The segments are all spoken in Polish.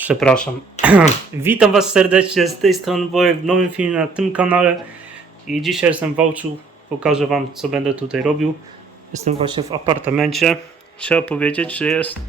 Przepraszam. Witam Was serdecznie z tej strony w nowym filmie na tym kanale. I dzisiaj jestem w. Pokażę Wam, co będę tutaj robił. Jestem właśnie w apartamencie. Trzeba powiedzieć, że jest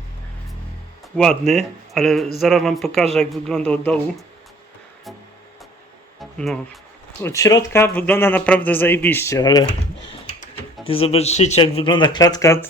ładny, ale zaraz Wam pokażę, jak wygląda od dołu. No, od środka wygląda naprawdę zajebiście, ale gdy zobaczycie, jak wygląda klatka,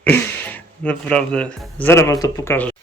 naprawdę, zaraz Wam to pokażę.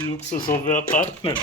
Luksusowy apartment.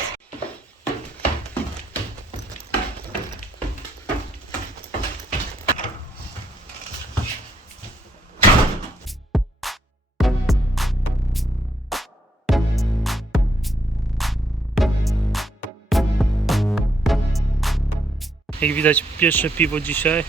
Jak widać pierwsze piwo dzisiaj,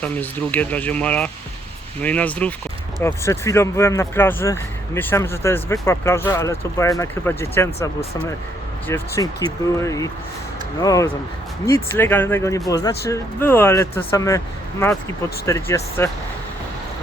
tam jest drugie dla ziomala, no i na zdrówko. O, przed chwilą byłem na plaży, myślałem, że to jest zwykła plaża, ale to była jednak chyba dziecięca, bo same dziewczynki były i no nic legalnego nie było, znaczy było, ale to same matki po 40.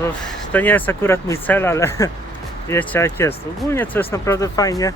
No, to nie jest akurat mój cel, ale wiecie jak jest. Ogólnie to jest naprawdę fajnie,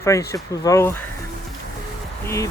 fajnie się pływało i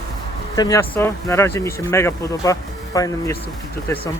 to miasto na razie mi się mega podoba. Fajne miejscówki tutaj są.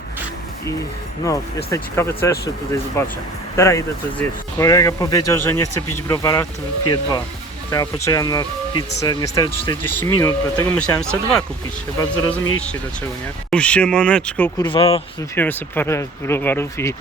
I no, jestem ciekawy co jeszcze tutaj zobaczę. Teraz idę coś zjeść. Kolega powiedział, że nie chce pić browara, to wypiję dwa. To ja poczekam na pizzę niestety 40 minut, dlatego musiałem sobie dwa kupić. Chyba zrozumieliście dlaczego, nie? Siemaneczko, kurwa, wypiłem sobie parę browarów i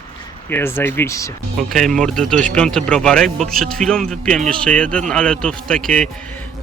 jest zajebiście. Okej, mordę, to już piąty browarek, bo przed chwilą wypiłem jeszcze jeden, ale to w takiej,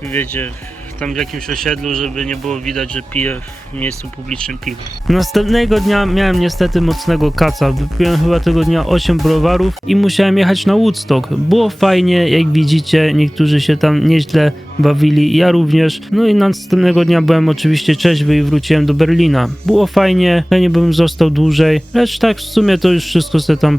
wiecie, tam w jakimś osiedlu, żeby nie było widać, że piję w miejscu publicznym piwo. Następnego dnia miałem niestety mocnego kaca. Wypiłem chyba tego dnia 8 browarów i musiałem jechać na Woodstock. Było fajnie, jak widzicie, niektórzy się tam nieźle bawili, ja również. No i następnego dnia byłem oczywiście trzeźwy i wróciłem do Berlina. Było fajnie, chętnie bym został dłużej, lecz tak w sumie to już wszystko sobie tam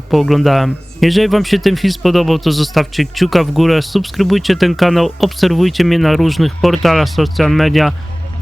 pooglądałem. Jeżeli Wam się ten film spodobał, to zostawcie kciuka w górę, subskrybujcie ten kanał, obserwujcie mnie na różnych portalach social media.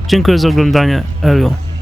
Dziękuję za oglądanie. Elio.